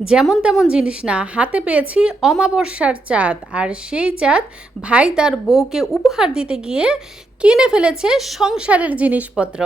যেমন তেমন জিনিস না, হাতে পেয়েছি অমাবস্যার চাঁদ। আর সেই চাঁদ ভাই তার বউকে উপহার দিতে গিয়ে কিনে ফেলেছে সংসারের জিনিসপত্র।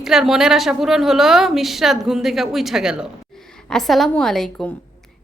ইকরার মনের আশা পূরণ হলো, মিশ্রাত ঘুম থেকে উইঠা গেল। আসসালামু আলাইকুম।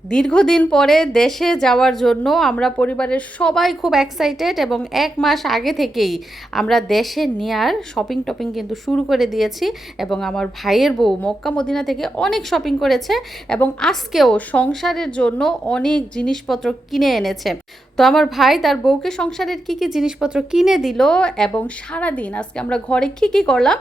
দীর্ঘদিন পরে দেশে যাওয়ার জন্য আমরা পরিবারের সবাই খুব এক্সাইটেড এবং এক মাস আগে থেকেই আমরা দেশে নেয়ার শপিং টপিং কিন্তু শুরু করে দিয়েছি এবং আমার ভাইয়ের বউ মক্কা মদিনা থেকে অনেক শপিং করেছে এবং আজকেও সংসারের জন্য অনেক জিনিসপত্র কিনে এনেছে। তো আমার ভাই তার বউকে সংসারের কি কি জিনিসপত্র কিনে দিল এবং সারা দিন আজকে আমরা ঘরে কি কি করলাম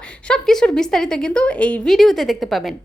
সব কিছুর বিস্তারিত কিন্তু এই ভিডিওতে দেখতে পাবেন।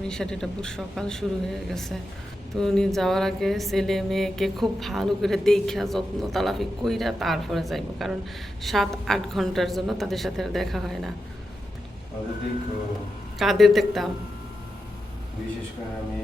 তো মিশাটিটা পুরো সকাল শুরু হয়ে গেছে। তো উনি যাওয়ার আগে ছেলে মেয়েকে খুব ভালো করে দেখা যত্ন তালাফি কইরা তারপরে যাইব কারণ সাত আট ঘণ্টার জন্য তাদের সাথে দেখা হয় না। কাদের দেখতাম? বিশেষ করে আমি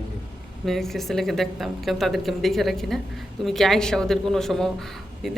মেয়েকে ছেলেকে দেখতাম কেন তাদেরকে আমি দেখে রাখি না? তুমি কি আইসা ওদের কোনো সময়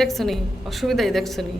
দেখছ নি? অসুবিধাই দেখছ নি?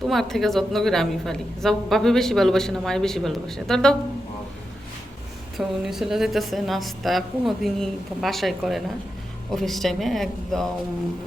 তোমার থেকে যত্ন করে আমি ফালি যাও বাপে বেশি ভালোবাসে না মায়ে বেশি ভালোবাসে। তার দাও। তো উনি চলে যেতেছে নাস্তা কোনো দিনই বাসায় করে না অফিস টাইমে একদম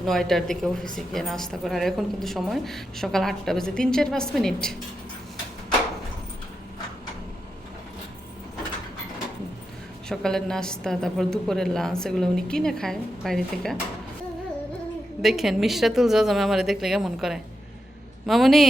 নয়টার দিকে অফিসে গিয়ে নাস্তা করে। আর এখন কিন্তু সময় সকাল আটটা বেজে তিন, চার, পাঁচ মিনিট। সকালের নাস্তা, তারপর দুপুরের লাঞ্চ এগুলো উনি কিনে খায় বাইরে থেকে। দেখেন, মিশরাতুল জাজামে আমার দেখলে কেমন করে। মামনি,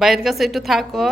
বাইরের কাছে একটু থাকো।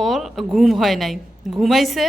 ওর ঘুম হয় নাই। ঘুমাইছে,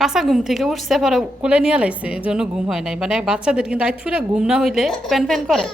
কাঁচা ঘুম থেকে উঠছে, পরে কোলে নিয়ে লাইছে, এই জন্য ঘুম হয় নাই। মানে বাচ্চাদের কিন্তু আজ ফুরে ঘুম না হইলে প্যান প্যান করে।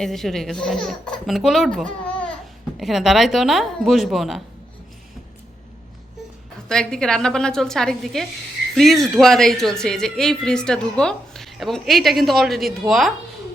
এই যে শুরু হয়ে গেছে প্যান প্যান মানে কোলে উঠবো? এখানে দাঁড়াইতেও না বসবো না। তো একদিকে রান্না বান্না চলছে, আরেকদিকে ফ্রিজ ধোয়া দেয় চলছে। এই যে এই ফ্রিজটা ধুবো, এবং এইটা কিন্তু অলরেডি ধোয়া।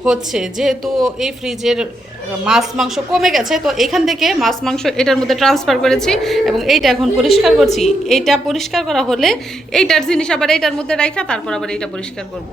হচ্ছে, যেহেতু এই ফ্রিজের মাছ, মাংস কমে গেছে, তো এখান থেকে মাছ, মাংস এটার মধ্যে ট্রান্সফার করেছি এবং এইটা এখন পরিষ্কার করছি। এইটা পরিষ্কার করা হলে এইটার জিনিস আবার এইটার মধ্যে রাখা তারপর আবার এইটা পরিষ্কার করব।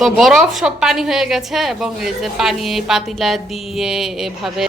তো বরফ সব পানি হয়ে গেছে এবং এই যে পানি, এই পাতিলা দিয়ে এভাবে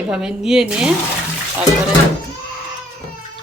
এভাবে নিয়ে নিয়ে তারপরে,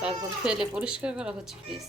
তারপর ফেলে পরিষ্কার করা হচ্ছে ফ্রিজ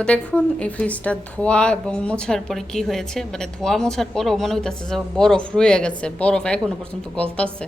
তো দেখুন এই ফ্রিজটা ধোয়া এবং মোছার পরে কি হয়েছে? মানে ধোয়া মোছার পরেও মনে হইতেছে যে বরফ রয়ে গেছে বরফ এখনও পর্যন্ত গলতাছে।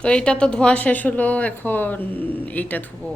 তো এইটা তো ধোয়া শেষ হলো এখন এইটা ধুবো।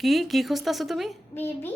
কি কি খুঁজতেছো তুমি? বেবি।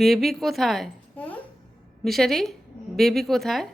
বেবি কোথায়? মিশারি? বেবি কোথায়?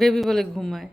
বেবি বলে ঘুমায়।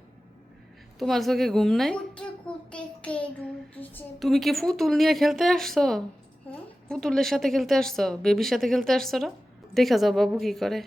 তোমার চোখে ঘুম নাই? তুমি কি পুতুল নিয়ে খেলতে আসছো? পুতুলের সাথে খেলতে আসছো? বেবির সাথে খেলতে আসছো না? দেখা যাও বাবু কি করে।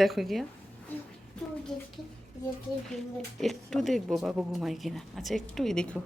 দেখো গিয়া। একটু দেখে দেখে ঘুমাই একটু দেখব বাবু ঘুমায় কিনা। আচ্ছা একটুই দেখো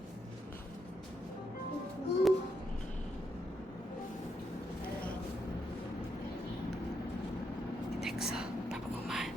দেখছ বাবু ঘুমায়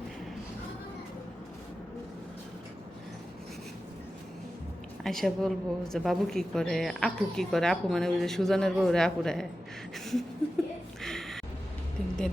আইসা বলব যে, বাবু কি করে? আপু কি করে? আপু মানে ওই যে সুজনের বউ রে, আপু রে।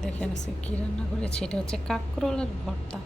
দেখেন আজকে কী রান্না করেছি। এটা হচ্ছে কাঁকরোলের ভর্তা।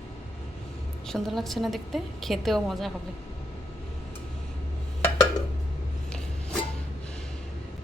সুন্দর লাগছে না দেখতে? খেতেও মজা হবে।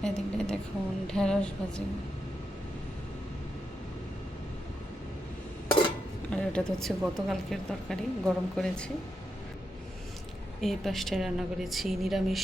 এদিক দেখুন, ঢেঁড়স ভাজি। আর এটা তো হচ্ছে গতকালকের তরকারি, গরম করেছি। এই পাশটায় রান্না করেছি, নিরামিষ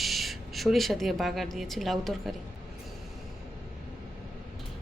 সরিষা দিয়ে বাগার দিয়েছি, লাউ তরকারি।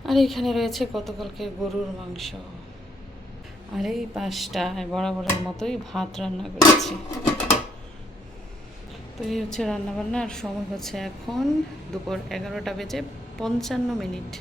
আর এখানে রয়েছে গতকালকের গরুর মাংস। আর এই পাশটায় বরাবরের মতোই ভাত রান্না করেছি। তো এই হচ্ছে রান্না বান্না আর সময় হচ্ছে এখন দুপুর এগারোটা বেজে পঞ্চান্ন মিনিট।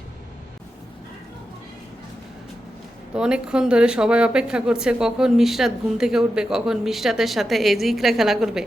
তো অনেকক্ষণ ধরে সবাই অপেক্ষা করছে কখন মিশরাত ঘুম থেকে উঠবে কখন মিশরাতের সাথে এই যে ইকরা খেলা করবে।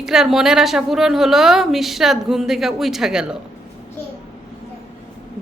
ইকরার মনের আশা পূরণ হলো মিশরাত ঘুম থেকে উইঠা গেল।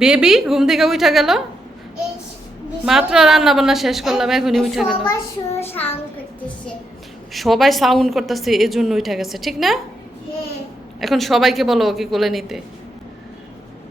বেবি ঘুম থেকে উঠা গেল? মাত্র রান্না বান্না শেষ করলাম এখনই উঠে গেল। সবাই সাউন্ড করতেছে। সবাই সাউন্ড করতেছে এই জন্য উঠে গেছে ঠিক না? হ্যাঁ। এখন সবাইকে বলো কি কোলে নিতে।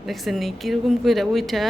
দেখছেন নি? কীরকম কইরা উইঠা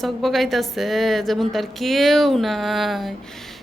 চক বকাইতেছে যেমন তার কেউ নাই।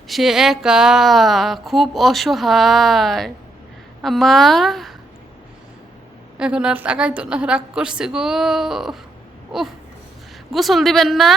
সে একা, খুব অসহায়। আমা এখন আর তাকাইতো না, রাগ করছে গো। উফ, গোসল দিবেন না?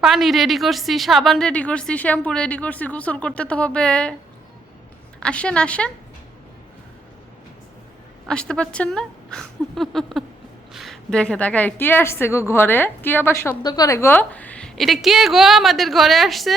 পানি রেডি করছি, সাবান রেডি করছি শ্যাম্পু রেডি করছি, গোসল করতে তো হবে। আসেন আসেন। আসতে পারছেন না? দেখে তাকায়, কে আসছে গো ঘরে? কে আবার শব্দ করে গো? এটা কে গো? আমাদের ঘরে আসছে?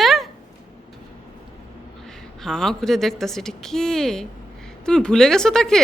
হাঁ করে দেখতেছে, এটা কে? তুমি ভুলে গেছো তাকে?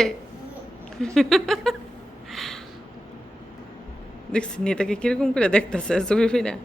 দেখছি নি তাকে কীরকম করে দেখতেছে, ছবি ফিরা।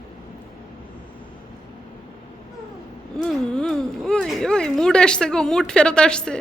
ওই ওই, মুড আসছে গো, মুড ফেরত আসছে।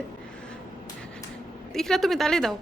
ইকরা, তুমি তালি দাও,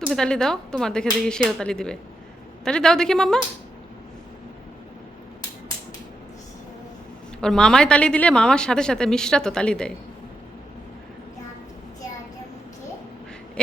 তুমি তালি দাও, তোমার দেখে দেখি সেও তালি দিবে। তালি দাও দেখি মাম্মা। ওর মামায় তালি দিলে মামার সাথে সাথে মিশ্রা তো তালি দেয়।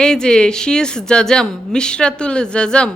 এই যে শীষ জাজাম মিশ্রাতুল জাজাম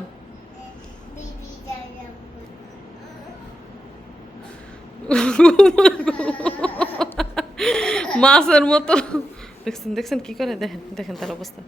মাছের মতো। দেখছেন দেখছেন কি করে? দেখেন দেখেন তার অবস্থা।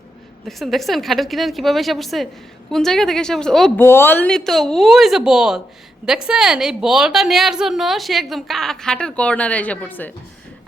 দেখছেন দেখছেন, খাটের কিনারে কীভাবে এসে পড়ছে? কোন জায়গা থেকে এসে পড়ছে? ও, বল নিত ওই যে বল। দেখছেন, এই বলটা নেয়ার জন্য সে একদম কা- খাটের কর্নারে এসে পড়ছে।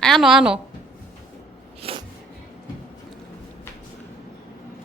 আনো আনো।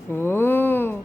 ও,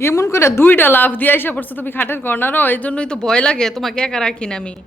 এমন করে দুইটা লাভ দিয়ে এসে পড়ছে, তুমি খাটের কর্নারও, এই জন্যই তো ভয় লাগে, তোমাকে একা রাখি না আমি।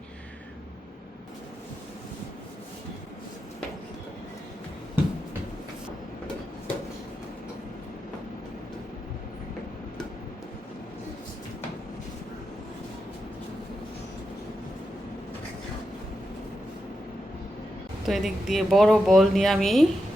তো এদিক দিয়ে বড় বল নিয়ে আমি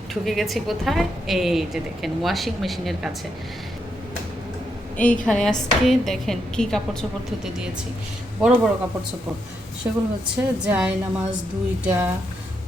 ঢুকে গেছি কোথায়? এই যে দেখেন ওয়াশিং মেশিনের কাছে। এইখানে আজকে দেখেন কি কাপড় চোপড় ধুতে দিয়েছি। বড় বড় কাপড় চোপড়। সেগুলো হচ্ছে জায় নামাজ দুইটা,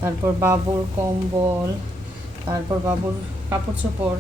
তারপর বাবুর কম্বল, তারপর বাবুর কাপড় চোপড়।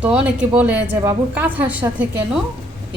তো অনেকে বলে যে, বাবুর কাঁথার সাথে কেন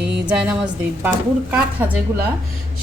এই জায়নামাজ দিই। বাবুর কাঁথা যেগুলা,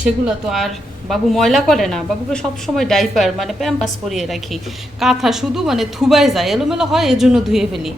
সেগুলা তো আর বাবু ময়লা করে না। বাবুকে সব সময় ডাইপার মানে প্যাম্পাস পরিয়ে রাখি। কাঁথা শুধু মানে থুবাই যায়, এলোমেলো হয়, এজন্য ধুয়ে ফেলি।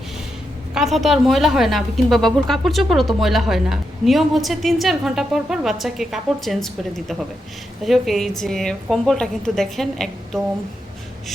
কাঁথা তো আর ময়লা হয় না, কিংবা বাবুর কাপড় চোপড়ও তো ময়লা হয় না। নিয়ম হচ্ছে তিন চার ঘণ্টা পর পর বাচ্চাকে কাপড় চেঞ্জ করে দিতে হবে। যাই হোক, এই যে কম্বলটা কিন্তু দেখেন একদম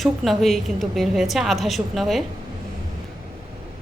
শুকনা হয়েই কিন্তু বের হয়েছে, আধা শুকনা হয়ে।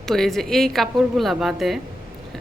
তো এই যে এই কাপড়গুলা বাদে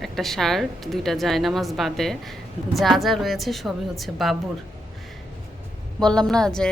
একটা শার্ট, দুইটা জায়নামাজ বাদে। যা যা রয়েছে সবই হচ্ছে বাবুর। বললাম না যে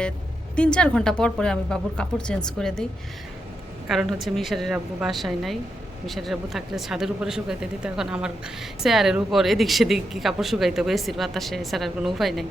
তিন চার ঘণ্টা পর পরে আমি বাবুর কাপড় চেঞ্জ করে দিই। কারণ হচ্ছে মিশারের আব্বু বাসায় নাই। মিশারের আব্বু থাকলে ছাদের উপরে শুকাইতে দিত। এখন আমার চেয়ারের উপর এদিক সেদিক কি কাপড় শুকাইতে হবে? এসির বাতাসে এছাড়া আর কোনো উপায় নেই।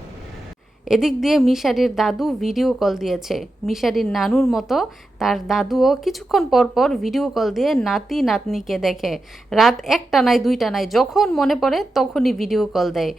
এদিক দিয়ে মিশারির দাদু ভিডিও কল দিয়েছে। মিশারির নানুর মতো তার দাদুও কিছুক্ষণ পর পর ভিডিও কল দিয়ে নাতি নাতনিকে দেখে। রাত একটা নাই, দুইটা নাই, যখন মনে পড়ে তখনই ভিডিও কল দেয়।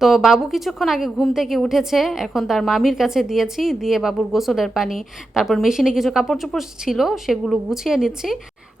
তো বাবু কিছুক্ষণ আগে ঘুম থেকে উঠেছে, এখন তার মামির কাছে দিয়েছি, দিয়ে বাবুর গোসলের পানি, তারপর মেশিনে কিছু কাপড় চোপড় ছিল সেগুলো গুছিয়ে নিচ্ছি।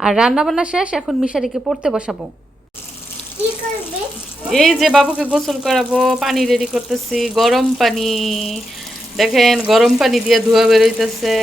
আর রান্নাবান্না শেষ, এখন মিশারিকে পড়তে বসাবো। এই যে বাবুকে গোসল করাবো পানি রেডি করতেছি গরম পানি। দেখেন গরম পানি দিয়ে ধোয়া বেরোইতেছে।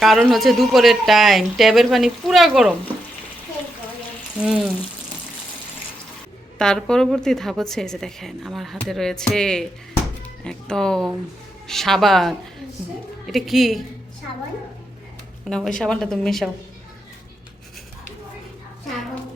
কারণ হচ্ছে দুপুরের টাইম ট্যাবের পানি পুরা গরম। হুম। তার পরবর্তী ধাপ হচ্ছে এই যে দেখেন আমার হাতে রয়েছে একদম সাবান। এটা কি? সাবান। না ওই সাবানটা তুমি মেশাও।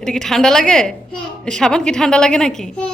এটা কি ঠান্ডা লাগে? হ্যাঁ। সাবান কি ঠান্ডা লাগে নাকি? হ্যাঁ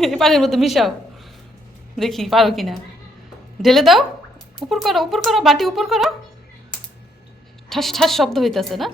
হ্যাঁ। পানির মধ্যে মিশাও। দেখি পারো কিনা? ঢেলে দাও। উপর করো উপর করো বাটি উপর করো। ঠাস ঠাস শব্দ হইতেছে না?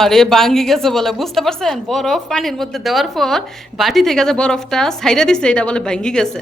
আরে ভাঙ্গি গেছে বলে বুঝতে পারছেন? বরফ পানির মধ্যে দেওয়ার পর বাটি থেকে যে বরফটা সাইডে দিছে এটা বলে ভাঙ্গি গেছে।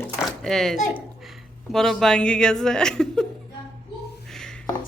এই যে, বরফ ভাঙ্গি গেছে।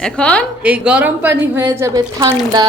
এখন এই গরম পানি হয়ে যাবে ঠান্ডা।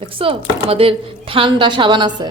দেখছ? আমাদের ঠান্ডা সাবান আছে।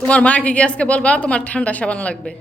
তোমার মা কি আজকে বলবা? তোমার ঠান্ডা সাবান লাগবে।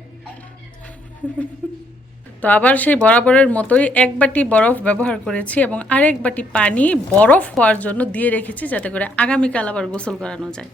তো আবার সেই বরাবরের মতোই এক বাটি বরফ ব্যবহার করেছি এবং আরেক বাটি পানি বরফ হওয়ার জন্য দিয়ে রেখেছি যাতে করে আগামীকাল আবার গোসল করানো যায়।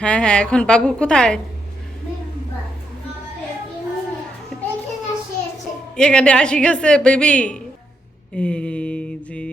হ্যাঁ হ্যাঁ এখন বাবু কোথায় এখানে আসে আছে এখানে আসি গেছে বেবি এই যে।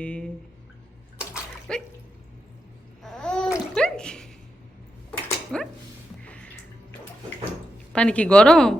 পানি কি গরম?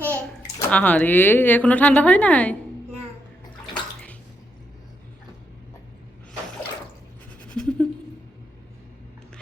হ্যাঁ আহারে এখনও ঠান্ডা হয় নাই? না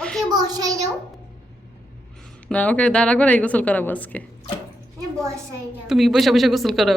ওকে বসাই দাও। না ওকে দাঁড়া করে গোসল করাবো আজকে। তুমি বসে বসে গোসল করো।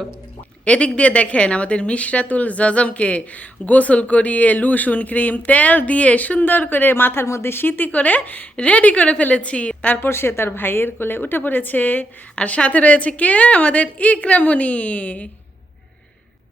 এদিক দিয়ে দেখেন আমাদের মিশরাতুল জজমকে গোসল করিয়ে লুসুন ক্রিম তেল দিয়ে সুন্দর করে মাথার মধ্যে শীতি করে রেডি করে ফেলেছি। তারপর সে তার ভাইয়ের কোলে উঠে পড়েছে। আর সাথে রয়েছে কে? আমাদের ইকরামণি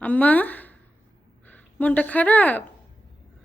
আম্মা মনটা খারাপ?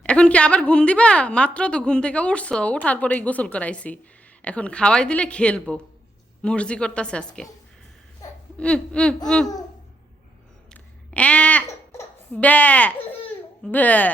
এখন কি আবার ঘুম দিবা? মাত্র তো ঘুম থেকে উঠছো ওঠার পরেই গোসল করাইছি। এখন খাওয়াই দিলে খেলব। মর্জি করতেছে আজকে। উম, উম, উম। অ্যা, ব্যা, ব্যা।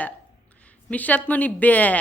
মিশরাতমণি ব্যা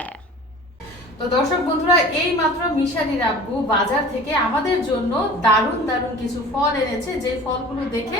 তো দর্শক বন্ধুরা এই মাত্র মিশারির আব্বু বাজার থেকে আমাদের জন্য দারুণ দারুণ কিছু ফল এনেছে। যে ফলগুলো দেখে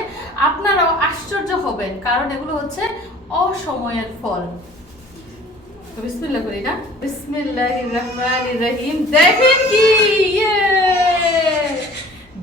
আপনারাও আশ্চর্য হবেন কারণ এগুলো হচ্ছে অসময়ের ফল। তো বিসমিল্লাহ করি না? বিসমিল্লাহির রহমানির রহিম। দেখেন কি? ইয়ে!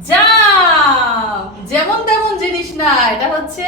জাম যেমন তেমন জিনিস না এটা হচ্ছে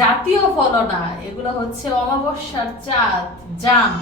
জাতীয় ফল না এগুলো হচ্ছে অমাবস্যার চাঁদ, জাম,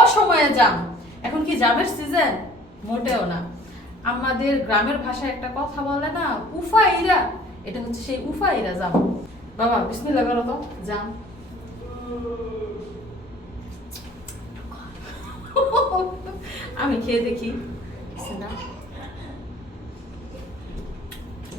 অসময়ে জাম। এখন কি জামের সিজন মোটেও না। আমাদের গ্রামের ভাষায় একটা কথা বলে না, উফাইরা, এটা হচ্ছে সেই উফাইরা জাম। বাবা, বিসমিল্লাহ করো তো, জাম। আমি খেয়ে দেখি।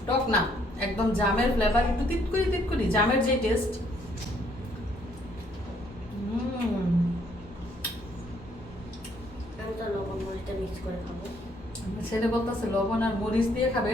টক না। একদম জামের ফ্লেভার একটু তিতকুরি তিতকুরি জামের যে টেস্ট ছেলে বলতেছে লবণ আর মরিচ দিয়ে খাবে।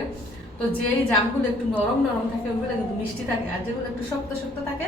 তো যেই জামগুলো একটু নরম নরম থাকে ওগুলো কিন্তু মিষ্টি থাকে। আর যেগুলো একটু শক্ত শক্ত থাকে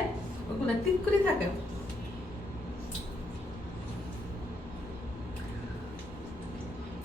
ওগুলো তিতকুরি থাকে।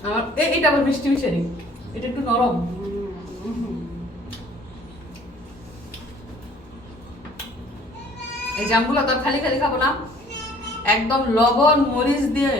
আমার এটা আবার মিষ্টি মিশারি। এটা একটু নরম। এই জামগুলো তো খালি খালি খাব না। একদম লবণ মরিচ দিয়ে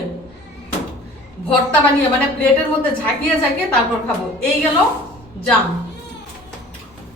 ভর্তা বানিয়ে মানে প্লেটের মধ্যে ঝাঁকিয়ে ঝাঁকিয়ে তারপর খাব। এই গেল জাম।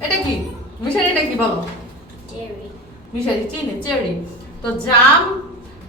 এটা কি? মিশারি এটা কি বলো মিশারি চিনি চেরি। তো জাম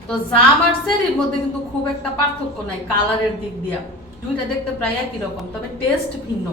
তো জাম আর চেরির মধ্যে কিন্তু খুব একটা পার্থক্য নাই কালারের দিক দিয়া। দুইটা দেখতে প্রায় একই রকম তবে টেস্ট ভিন্ন।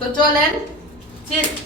তো চলেন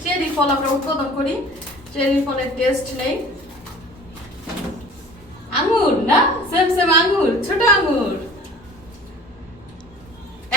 চেরি ফল আমরা উৎপাদন করি। চেরি ফলের টেস্ট নেই। আঙ্গুর, না? সেম সেম আঙ্গুর, ছোট আঙ্গুর।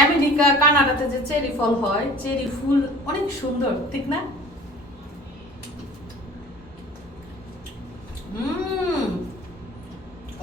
আমেরিকা, কানাডাতে যে চেরি ফল হয়, চেরি ফুল অনেক সুন্দর, ঠিক না?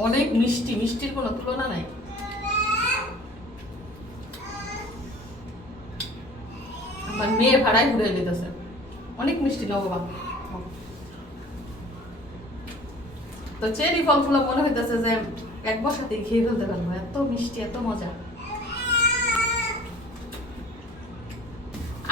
অনেক মিষ্টি, মিষ্টির কোনো তুলনা নাই। আমার মেয়ে ভাড়ায় ঘুরে যেতেছে অনেক মিষ্টি না বাবা তো চেরি ফলগুলো মনে হইতেছে যে এক বসাতেই খেয়ে ফেলতে পারব। এত মিষ্টি এত মজা।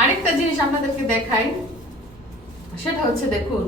আরেকটা জিনিস আপনাদেরকে দেখাই সেটা হচ্ছে দেখুন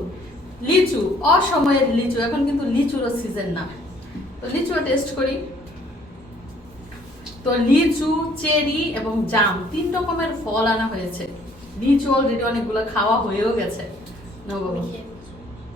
লিচু অসময়ের লিচু এখন কিন্তু লিচুরও সিজন না। তো লিচুও টেস্ট করি। তো লিচু চেরি এবং জাম তিন রকমের ফল আনা হয়েছে। লিচু অলরেডি অনেকগুলো খাওয়া হয়েও গেছে।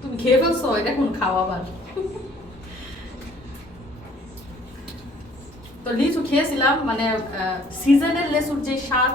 তুমি খেয়ে ফেলছো। এটা এখন খাওয়া আবার? তো লিচু খেয়েছিলাম মানে সিজনের লেচুর যে স্বাদ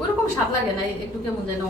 ওইরকম স্বাদ লাগে না, একটু কেমন যেন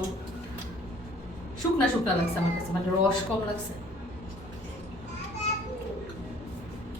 শুকনা শুকনা লাগছে আমার কাছে মানে রস কম লাগছে।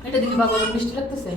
এটা দেখি বাবা মিষ্টি লাগতেছে।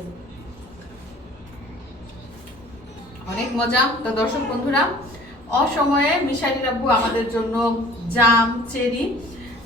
অনেক মজা। তো দর্শক বন্ধুরা, অসময়ে মিশারি আব্বু আমাদের জন্য জাম, চেরি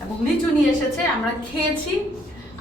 এবং লিচু নিয়ে এসেছে। আমরা খেয়েছি।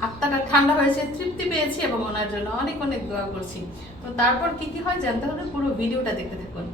আত্মাটা ঠান্ডা হয়েছে, তৃপ্তি পেয়েছি এবং ওনার জন্য অনেক অনেক দোয়া করছি। তো তারপর কি কি হয় জানতে হলে পুরো ভিডিওটা দেখতে থাকুন।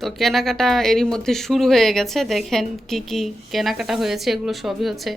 তো কেনাকাটা এরই মধ্যে শুরু হয়ে গেছে। দেখেন কি কি কেনাকাটা হয়েছে, এগুলো সবই হচ্ছে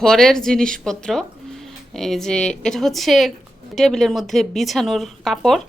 ঘরের জিনিসপত্র। এই যে এটা হচ্ছে টেবিলের মধ্যে বিছানোর কাপড়।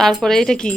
তারপরে এটা কি?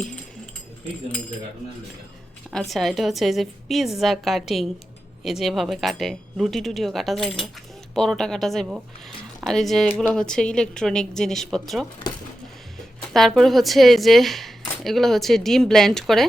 আচ্ছা এটা হচ্ছে এই যে পিৎজা কাটিং। এই যে এভাবে কাটে। রুটি টুটিও কাটা যাইব। পরোটা কাটা যাব আর এই যে এগুলো হচ্ছে ইলেকট্রনিক জিনিসপত্র। তারপরে হচ্ছে এই যে এগুলো হচ্ছে ডিম ব্ল্যান্ড করে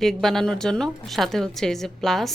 কেক বানানোর জন্য। সাথে হচ্ছে এই যে প্লাস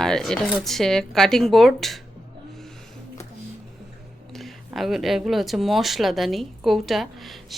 আর এটা হচ্ছে কাটিং বোর্ড এগুলো হচ্ছে মশলাদানি, কৌটা।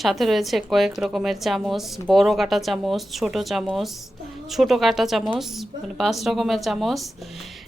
সাথে রয়েছে কয়েক রকমের চামচ, বড় কাটা চামচ, ছোট চামচ, ছোট কাটা চামচ মানে পাঁচ রকমের চামচ।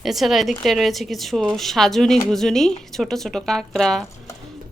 এছাড়া এদিকটায় রয়েছে কিছু সাজুনি গুজুনি, ছোট ছোট কাঁকড়া,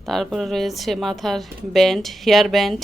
তারপরে রয়েছে মাথার ব্যান্ড, হেয়ার ব্যান্ড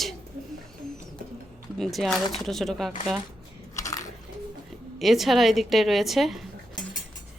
যে আরও ছোট ছোট কাঁকড়া। এছাড়া এদিকটায় রয়েছে,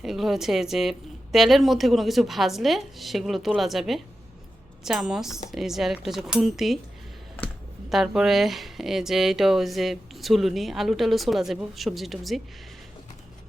এগুলো হচ্ছে যে তেলের মধ্যে কোনো কিছু ভাজলে সেগুলো তোলা যাবে। চামচ, এই যে আরেকটা হচ্ছে খুন্তি। তারপরে এই যে এইটা ওই যে চুলুনি আলু টালু ছোলা যাব সবজি টবজি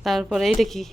তারপরে এইটা কি?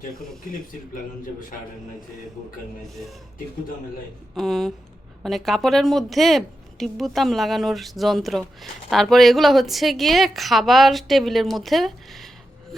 যে কোনো ক্লিপ সিলিপ লাগানো যাবে শার্টের মাঝে বোরকার মাঝে টিপু দামে লাই মানে কাপড়ের মধ্যে টিব্বুতাম লাগানোর যন্ত্র। তারপরে এগুলো হচ্ছে গিয়ে খাবার টেবিলের মধ্যে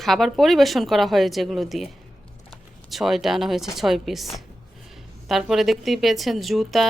খাবার পরিবেশন করা হয় যেগুলো দিয়ে। ছয়টা আনা হয়েছে ছয় পিস তারপরে দেখতেই পেয়েছেন জুতা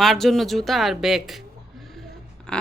মার জন্য জুতা আর ব্যাগ।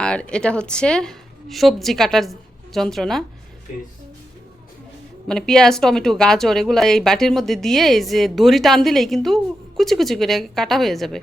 আর এটা হচ্ছে সবজি কাটার যন্ত্র না? ফেস মানে পেঁয়াজ, টমেটো, গাজর এগুলো এই বাটির মধ্যে দিয়ে এই যে দড়ি টান দিলেই কিন্তু কুচি কুচি করে কাটা হয়ে যাবে।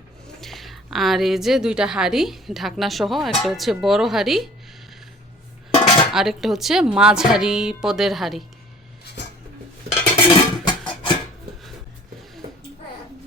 আর এই যে দুইটা হাঁড়ি, ঢাকনা সহ, একটা হচ্ছে বড় হাঁড়ি আর একটা হচ্ছে মাঝারি পদের হাঁড়ি।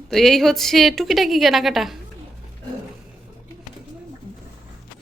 তো এই হচ্ছে টুকিটাকি কেনাকাটা।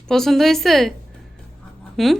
পছন্দ হয়েছে? হুম?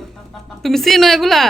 তুমি চিনো এগুলা?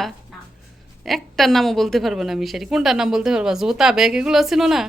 একটার নামও বলতে পারব না মিশারি। কোনটার নাম বলতে পারবা? জোতা ব্যাগ এগুলো ছিল না?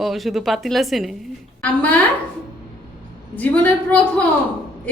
ও শুধু পাতিলা চিনে আম্মা জীবনের প্রথম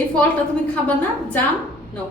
এই ফলটা তুমি খাবা না? জাম? নাও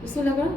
বিসমিল্লাহ করো।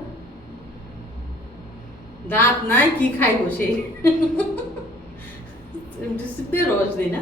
দাঁত নাই কি খাই বসে রস দিই না।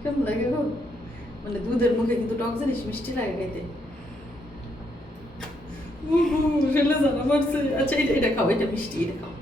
কেমন লাগে গো? মানে দুধের মুখে কিন্তু টক জিনিস মিষ্টি লাগে খাইতে। আচ্ছা এটা খাও, এটা মিষ্টি, এটা খাও।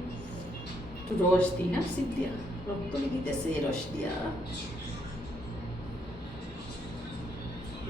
একটু রস দিই সিপ দিয়া। রক্ত দিতেছে রস দিয়া।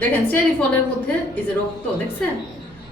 দেখেন, চেরি ফলের মধ্যে এই যে রক্ত, দেখছেন?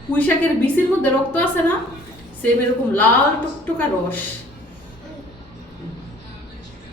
পুঁই শাকের বিচির মধ্যে রক্ত আছে না? সেম এরকম লাল টকটকা রস।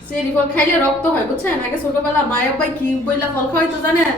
চেরি ফল খাইলে রক্ত হয়, বুঝছেন? আগে ছোটবেলা মায়ের কি বইলা ফল খাওয়াই তো জানেন?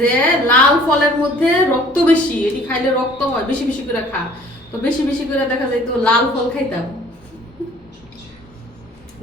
যে লাল ফলের মধ্যে রক্ত বেশি, এটি খাইলে রক্ত হয়, বেশি বেশি করে খা। তো বেশি বেশি করে দেখা যায় তো লাল ফল খাইতাম।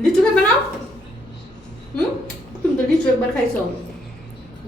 লিচু খাবে না? তুমি তো লিচু একবার খাইছো।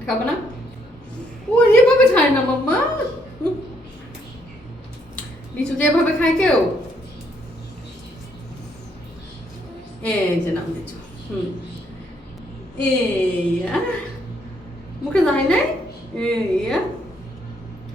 খাবে না? ও এভাবে খায় না মাম্মা। লিচু যে এভাবে খায় কেউ? এই যে নাম লিচু। হুম। এই মুখে যায় নাই? আহ।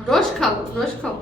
রস খাও।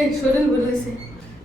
এই শরীর বেরোইছে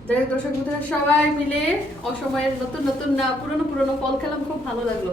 যাই দর্শক বন্ধুরা, সবাই মিলে অসময়ের নতুন নতুন না পুরনো পুরনো ফল খেলাম, খুব ভালো লাগল।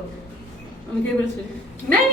আমি কে বলছি? নাই!